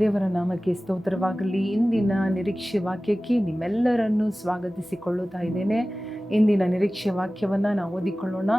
ದೇವರ ನಾಮಕ್ಕೆ ಸ್ತೋತ್ರವಾಗಲಿ. ಇಂದಿನ ನಿರೀಕ್ಷೆ ವಾಕ್ಯಕ್ಕೆ ನಿಮ್ಮೆಲ್ಲರನ್ನು ಸ್ವಾಗತಿಸಿಕೊಳ್ಳುತ್ತಾ ಇದ್ದೇನೆ. ಇಂದಿನ ನಿರೀಕ್ಷೆ ವಾಕ್ಯವನ್ನು ನಾವು ಓದಿಕೊಳ್ಳೋಣ.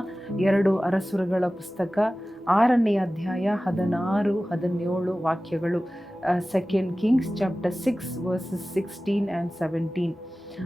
ಎರಡು ಅರಸುರಗಳ ಪುಸ್ತಕ, ಆರನೇ ಅಧ್ಯಾಯ ಹದಿನಾರು, ಹದಿನೇಳು ವಾಕ್ಯಗಳು second Kings chapter six verses sixteen and seventeen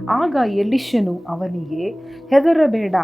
ಆಗ ಎಲಿಶನು ಅವನಿಗೆ, ಹೆದರಬೇಡ,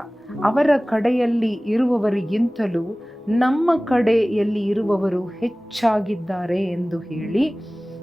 ಅವರ ಕಡೆಯಲ್ಲಿ ಇರುವವರಿಗಿಂತಲೂ ನಮ್ಮ ಕಡೆಯಲ್ಲಿ ಇರುವವರು ಹೆಚ್ಚಾಗಿದ್ದಾರೆ ಎಂದು ಹೇಳಿ,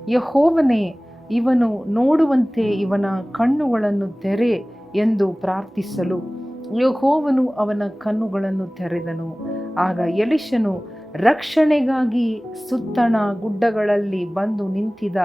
ಯಹೋವನೇ ಇವನು ನೋಡುವಂತೆ ಇವನ ಕಣ್ಣುಗಳನ್ನು ತೆರೆ ಎಂದು ಪ್ರಾರ್ಥಿಸಲು ಯಹೋವನು ಅವನ ಕಣ್ಣುಗಳನ್ನು ತೆರೆದನು. ಆಗ ಎಲಿಶನು ರಕ್ಷಣೆಗಾಗಿ ಸುತ್ತಣ ಗುಡ್ಡಗಳಲ್ಲಿ ಬಂದು ನಿಂತಿದ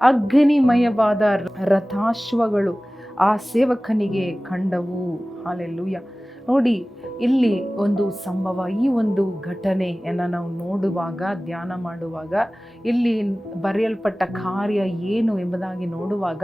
ಅಗ್ನಿಮಯವಾದ ರಥಾಶ್ವಗಳು ಆ ಸೇವಕನಿಗೆ ಕಂಡವು. ಹಾಲೆಲ್ಲೂಯ ನೋಡಿ, ಇಲ್ಲಿ ಒಂದು ಸಂಭವ, ಈ ಒಂದು ಘಟನೆಯನ್ನು ನಾವು ನೋಡುವಾಗ, ಧ್ಯಾನ ಮಾಡುವಾಗ, ಇಲ್ಲಿ ಬರೆಯಲ್ಪಟ್ಟ ಕಾರ್ಯ ಏನು ಎಂಬುದಾಗಿ ನೋಡುವಾಗ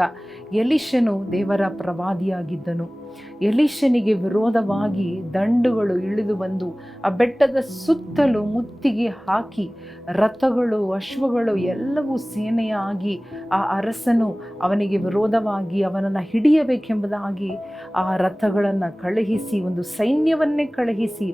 ಎಲಿಶನು ದೇವರ ಪ್ರವಾದಿಯಾಗಿದ್ದನು. ಎಲಿಶನಿಗೆ ವಿರೋಧವಾಗಿ ದಂಡುಗಳು ಇಳಿದು ಬಂದು, ಆ ಬೆಟ್ಟದ ಸುತ್ತಲೂ ಮುತ್ತಿಗೆ ಹಾಕಿ, ರಥಗಳು, ಅಶ್ವಗಳು ಎಲ್ಲವೂ ಸೇನೆಯಾಗಿ, ಆ ಅರಸನು ಅವನಿಗೆ ವಿರೋಧವಾಗಿ ಅವನನ್ನು ಹಿಡಿಯಬೇಕೆಂಬುದಾಗಿ ಆ ರಥಗಳನ್ನು ಕಳುಹಿಸಿ ಒಂದು ಸೈನ್ಯವನ್ನೇ ಕಳುಹಿಸಿ,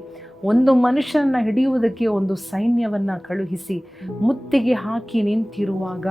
ಒಂದು ಮನುಷ್ಯನನ್ನು ಹಿಡಿಯುವುದಕ್ಕೆ ಒಂದು ಸೈನ್ಯವನ್ನು ಕಳುಹಿಸಿ, ಮುತ್ತಿಗೆ ಹಾಕಿ ನಿಂತಿರುವಾಗ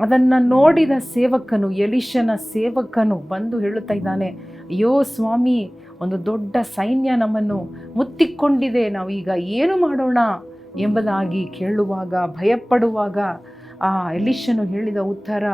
ಅದನ್ನು ನೋಡಿದ ಸೇವಕನು ಎಲಿಶನ ಸೇವಕನು ಬಂದು ಹೇಳುತ್ತಾ ಇದ್ದಾನೆ, ಅಯ್ಯೋ ಸ್ವಾಮಿ, ಒಂದು ದೊಡ್ಡ ಸೈನ್ಯ ನಮ್ಮನ್ನು ಮುತ್ತಿಕೊಂಡಿದೆ ನಾವು ಈಗ ಏನು ಮಾಡೋಣ? ಎಂಬುದಾಗಿ ಕೇಳುವಾಗ, ಭಯಪಡುವಾಗ ಆ ಎಲಿಶನು ಹೇಳಿದ ಉತ್ತರ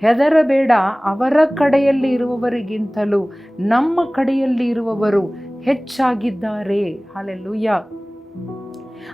ಹೆದರಬೇಡ. ಅವರ ಕಡೆಯಲ್ಲಿ ಇರುವವರಿಗಿಂತಲೂ ನಮ್ಮ ಕಡೆಯಲ್ಲಿ ಇರುವವರು ಹೆಚ್ಚಾಗಿದ್ದಾರೆ. ಹಾಲೆಲ್ಲೂಯ್ಯ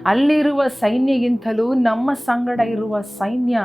ಅಲ್ಲಿರುವ ಸೈನ್ಯಗಿಂತಲೂ ನಮ್ಮ ಸಂಗಡ ಇರುವ ಸೈನ್ಯ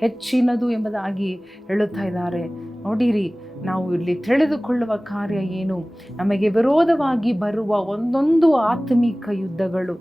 ಹೆಚ್ಚಿನದು ಎಂಬುದಾಗಿ ಹೇಳುತ್ತಾ ಇದ್ದಾರೆ. ನೋಡಿರಿ ನಾವು ಇಲ್ಲಿ ತಿಳಿದುಕೊಳ್ಳುವ ಕಾರ್ಯ ಏನು? ನಮಗೆ ವಿರೋಧವಾಗಿ ಬರುವ ಒಂದೊಂದು ಆತ್ಮಿಕ ಯುದ್ಧಗಳು,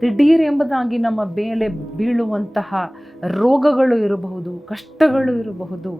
ದಿಢೀರ್ ಎಂಬುದಾಗಿ ನಮ್ಮ ಮೇಲೆ ಬೀಳುವಂತಹ ರೋಗಗಳು ಇರಬಹುದು, ಕಷ್ಟಗಳು ಇರಬಹುದು,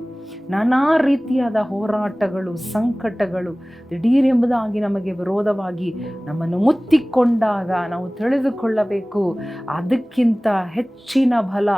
ನಾನಾ ರೀತಿಯಾದ ಹೋರಾಟಗಳು, ಸಂಕಟಗಳು ದಿಢೀರ್ ಎಂಬುದಾಗಿ ನಮಗೆ ವಿರೋಧವಾಗಿ ನಮ್ಮನ್ನು ಮುತ್ತಿಕೊಂಡಾಗ ನಾವು ತಿಳಿದುಕೊಳ್ಳಬೇಕು. ಅದಕ್ಕಿಂತ ಹೆಚ್ಚಿನ ಬಲ,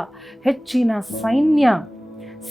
ಹೆಚ್ಚಿನ ಸೈನ್ಯ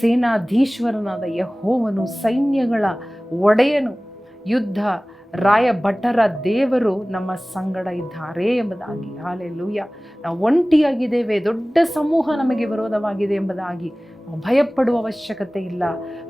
ಸೇನಾಧೀಶ್ವರನಾದ ಯಹೋವನು, ಸೈನ್ಯಗಳ ಒಡೆಯನು, ಯುದ್ಧ ರಾಯಭಟರ ದೇವರು ನಮ್ಮ ಸಂಗಡ ಇದ್ದಾರೆ ಎಂಬುದಾಗಿ. ಹಾಲೆ ಲೂಯ್ಯ ನಾವು ಒಂಟಿಯಾಗಿದ್ದೇವೆ, ದೊಡ್ಡ ಸಮೂಹ ನಮಗೆ ವಿರೋಧವಾಗಿದೆ ಎಂಬುದಾಗಿ. ಭಯಪಡುವ ಅವಶ್ಯಕತೆ ಇಲ್ಲ.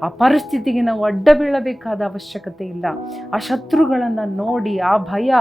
ಆ ಪರಿಸ್ಥಿತಿಗೆ ನಾವು ಅಡ್ಡ ಬೀಳಬೇಕಾದ ಅವಶ್ಯಕತೆ ಇಲ್ಲ. ಆ ಶತ್ರುಗಳನ್ನು ನೋಡಿ, ಆ ಭಯ,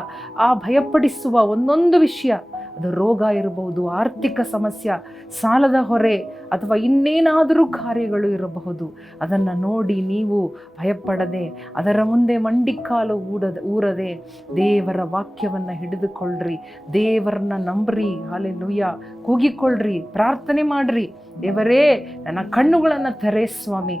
ಆ ಭಯಪಡಿಸುವ ಒಂದೊಂದು ವಿಷಯ ಅದು ರೋಗ ಇರಬಹುದು, ಆರ್ಥಿಕ ಸಮಸ್ಯೆ, ಸಾಲದ ಹೊರೆ ಅಥವಾ ಇನ್ನೇನಾದರೂ ಕಾರ್ಯಗಳು ಇರಬಹುದು. ಅದನ್ನು ನೋಡಿ ನೀವು ಭಯಪಡದೆ, ಅದರ ಮುಂದೆ ಮಂಡಿಕಾಲು ಊಡದ, ಊರದೆ ದೇವರ ವಾಕ್ಯವನ್ನು ಹಿಡಿದುಕೊಳ್ಳ್ರಿ. ದೇವರನ್ನ ನಂಬ್ರಿ ಹಾಲೆ ನುಯ್ಯ ಕೂಗಿಕೊಳ್ಳ್ರಿ, ಪ್ರಾರ್ಥನೆ ಮಾಡ್ರಿ. ದೇವರೇ, ನನ್ನ ಕಣ್ಣುಗಳನ್ನು ತೆರೆ ಸ್ವಾಮಿ.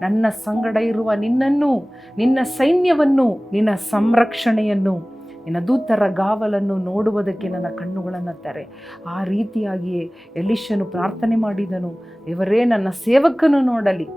ನನ್ನ ಸಂಗಡ ಇರುವ ನಿನ್ನನ್ನು, ನಿನ್ನ ಸೈನ್ಯವನ್ನು, ನಿನ್ನ ಸಂರಕ್ಷಣೆಯನ್ನು ನಿನ್ನ ದೂತರ ಗಾವಲನ್ನು ನೋಡುವುದಕ್ಕೆ ನನ್ನ ಕಣ್ಣುಗಳನ್ನು ತೆರೆ. ಆ ರೀತಿಯಾಗಿಯೇ ಎಲಿಶನು ಪ್ರಾರ್ಥನೆ ಮಾಡಿದನು ಇವರೇ ನನ್ನ ಸೇವಕನು ನೋಡಲಿ.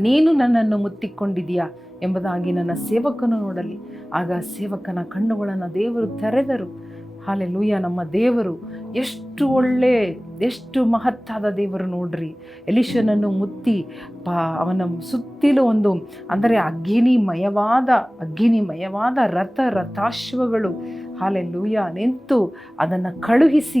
ನೀನು ನನ್ನನ್ನು ಮುತ್ತಿಕೊಂಡಿದೆಯಾ ಎಂಬುದಾಗಿ ನನ್ನ ಸೇವಕನು ನೋಡಲಿ. ಆಗ ಸೇವಕನ ಕಣ್ಣುಗಳನ್ನು ದೇವರು ತೆರೆದರು. ಹಾಲೆ ಲೂಯ್ಯ ನಮ್ಮ ದೇವರು ಎಷ್ಟು ಒಳ್ಳೆ, ಎಷ್ಟು ಮಹತ್ತಾದ ದೇವರು ನೋಡ್ರಿ. ಎಲಿಶನನ್ನು ಮುತ್ತಿ, ಪಾ, ಅವನ ಸುತ್ತಿಲು ಒಂದು, ಅಂದರೆ ಅಗ್ನಿಮಯವಾದ ಅಗ್ನಿಮಯವಾದ ರಥ ರಥಾಶ್ವಗಳು ಹಾಲೆ ಲೂಯ ನಿಂತು ಅದನ್ನು ಕಳುಹಿಸಿ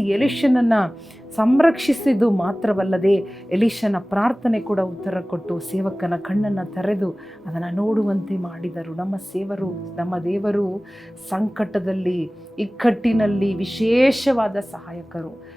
ಎಲಿಶನನ್ನು ಸಂರಕ್ಷಿಸಿದ್ದು ಮಾತ್ರವಲ್ಲದೆ ಎಲಿಶನ ಪ್ರಾರ್ಥನೆ ಕೂಡ ಉತ್ತರ ಕೊಟ್ಟು ಸೇವಕನ ಕಣ್ಣನ್ನು ತೆರೆದು ಅದನ್ನು ನೋಡುವಂತೆ ಮಾಡಿದರು. ನಮ್ಮ ಸೇವರು, ನಮ್ಮ ದೇವರು ಸಂಕಟದಲ್ಲಿ, ಇಕ್ಕಟ್ಟಿನಲ್ಲಿ ವಿಶೇಷವಾದ ಸಹಾಯಕರು.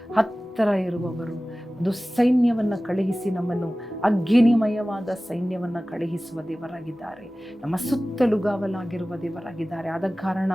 ಹತ್ತಿರ ಇರುವವರು ಒಂದು ಸೈನ್ಯವನ್ನು ಕಳುಹಿಸಿ ನಮ್ಮನ್ನು ಅಗ್ನಿಮಯವಾದ ಸೈನ್ಯವನ್ನು ಕಳುಹಿಸುವ ದೇವರಾಗಿದ್ದಾರೆ. ನಮ್ಮ ಸುತ್ತಲೂ ಗಾವಲಾಗಿರುವ ದೇವರಾಗಿದ್ದಾರೆ. ಆದ ಕಾರಣ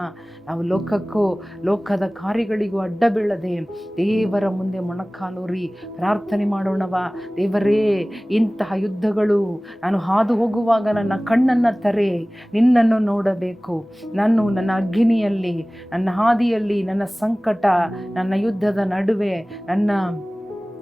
ನಾವು ಲೋಕಕ್ಕೂ, ಲೋಕದ ಕಾರ್ಯಗಳಿಗೂ ಅಡ್ಡ ಬೀಳದೆ ದೇವರ ಮುಂದೆ ಮೊಣಕಾಲೂರಿ ಪ್ರಾರ್ಥನೆ ಮಾಡೋಣವ. ದೇವರೇ, ಇಂತಹ ಯುದ್ಧಗಳು ನಾನು ಹಾದು ಹೋಗುವಾಗ ನನ್ನ ಕಣ್ಣನ್ನು ತರೆ, ನಿನ್ನನ್ನು ನೋಡಬೇಕು. ನಾನು ನನ್ನ ಅಗ್ನಿಯಲ್ಲಿ, ನನ್ನ ಹಾದಿಯಲ್ಲಿ, ನನ್ನ ಸಂಕಟ, ನನ್ನ ಯುದ್ಧದ ನಡುವೆ ನನ್ನ নাম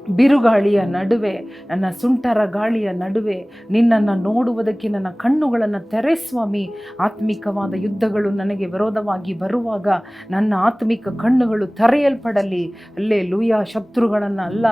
ಬಿರುಗಾಳಿಯ ನಡುವೆ, ನನ್ನ ಸುಂಟರ ಗಾಳಿಯ ನಡುವೆ, ನಿನ್ನನ್ನು ನೋಡುವುದಕ್ಕೆ ನನ್ನ ಕಣ್ಣುಗಳನ್ನು ತೆರೆ ಸ್ವಾಮಿ. ಆತ್ಮಿಕವಾದ ಯುದ್ಧಗಳು ನನಗೆ ವಿರೋಧವಾಗಿ ಬರುವಾಗ ನನ್ನ ಆತ್ಮಿಕ ಕಣ್ಣುಗಳು ತೆರೆಯಲ್ಪಡಲಿ. ಅಲ್ಲೇ ಲೂಯ ಶತ್ರುಗಳನ್ನು ಅಲ್ಲ,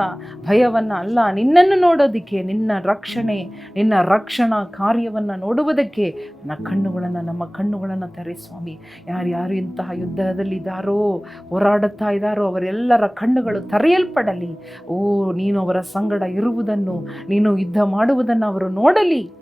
ಭಯವನ್ನು ಅಲ್ಲ, ನಿನ್ನನ್ನು ನೋಡೋದಕ್ಕೆ, ನಿನ್ನ ರಕ್ಷಣೆ, ನಿನ್ನ ರಕ್ಷಣಾ ಕಾರ್ಯವನ್ನು ನೋಡುವುದಕ್ಕೆ ನನ್ನ ಕಣ್ಣುಗಳನ್ನು, ನಮ್ಮ ಕಣ್ಣುಗಳನ್ನು ತೆರೆ ಸ್ವಾಮಿ. ಯಾರ್ಯಾರು ಇಂತಹ ಯುದ್ಧದಲ್ಲಿದ್ದಾರೋ, ಹೋರಾಡುತ್ತಾ ಇದ್ದಾರೋ, ಅವರೆಲ್ಲರ ಕಣ್ಣುಗಳು ತೆರೆಯಲ್ಪಡಲಿ. ಓ ನೀನು ಅವರ ಸಂಗಡ ಇರುವುದನ್ನು, ನೀನು ಯುದ್ಧ ಮಾಡುವುದನ್ನು ಅವರು ನೋಡಲಿ.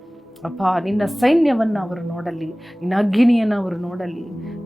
ಅಪ್ಪ, ನಿನ್ನ ಸೈನ್ಯವನ್ನು ಅವರು ನೋಡಲಿ. ನಿನ್ನ ಅಗ್ನಿಯನ್ನು ಅವರು ನೋಡಲಿ.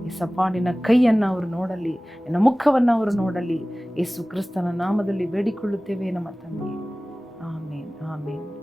ಏಸಪ್ಪ, ನಿನ್ನ ಕೈಯನ್ನು ಅವರು ನೋಡಲಿ. ನಿನ್ನ ಮುಖವನ್ನು ಅವರು ನೋಡಲಿ. ಯೇಸು ಕ್ರಿಸ್ತನ ನಾಮದಲ್ಲಿ ಬೇಡಿಕೊಳ್ಳುತ್ತೇವೆ ನಮ್ಮ ತಂದೆ. ಆಮೇನ್ ಆಮೇನ್.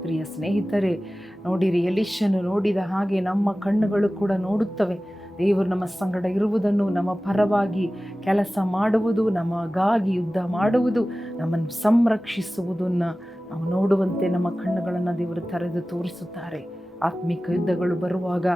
ಪ್ರಿಯ ಸ್ನೇಹಿತರೆ, ನೋಡಿರಿ ಎಲಿಶನು ನೋಡಿದ ಹಾಗೆ ನಮ್ಮ ಕಣ್ಣುಗಳು ಕೂಡ ನೋಡುತ್ತವೆ. ದೇವರು ನಮ್ಮ ಸಂಗಡ ಇರುವುದನ್ನು, ನಮ್ಮ ಪರವಾಗಿ ಕೆಲಸ ಮಾಡುವುದು, ನಮಗಾಗಿ ಯುದ್ಧ ಮಾಡುವುದು, ನಮ್ಮನ್ನು ಸಂರಕ್ಷಿಸುವುದನ್ನು ನಾವು ನೋಡುವಂತೆ ನಮ್ಮ ಕಣ್ಣುಗಳನ್ನು ದೇವರು ತೆರೆದು ತೋರಿಸುತ್ತಾರೆ. ಆತ್ಮಿಕ ಯುದ್ಧಗಳು ಬರುವಾಗ,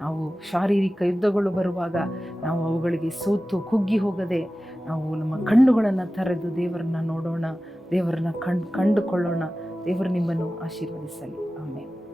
ನಾವು ಶಾರೀರಿಕ ಯುದ್ಧಗಳು ಬರುವಾಗ, ನಾವು ಅವುಗಳಿಗೆ ಸೋತು ಕುಗ್ಗಿ ಹೋಗದೆ, ನಾವು ನಮ್ಮ ಕಣ್ಣುಗಳನ್ನು ತೆರೆದು ದೇವರನ್ನ ನೋಡೋಣ, ದೇವರನ್ನ ಕಂಡು, ಕಂಡುಕೊಳ್ಳೋಣ. ದೇವರು ನಿಮ್ಮನ್ನು ಆಶೀರ್ವದಿಸಲಿ. ಆಮೇಲೆ